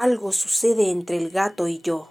algo sucede entre el gato y yo.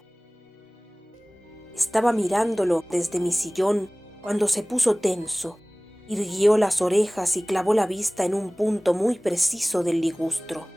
Estaba mirándolo desde mi sillón cuando se puso tenso, irguió las orejas y clavó la vista en un punto muy preciso del ligustro.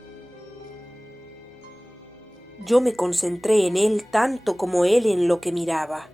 Yo me concentré en él tanto como él en lo que miraba.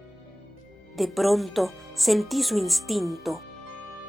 De pronto sentí su instinto,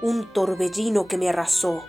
un torbellino que me arrasó.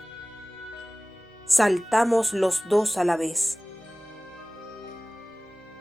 Saltamos los dos a la vez.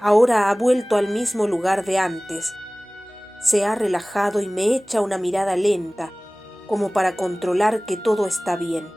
Ahora ha vuelto al mismo lugar de antes. Se ha relajado y me echa una mirada lenta, como para controlar que todo está bien.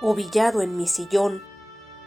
Ovillado en mi sillón,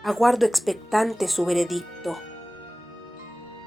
aguardo expectante su veredicto.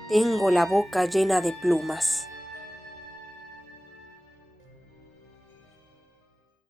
Tengo la boca llena de plumas.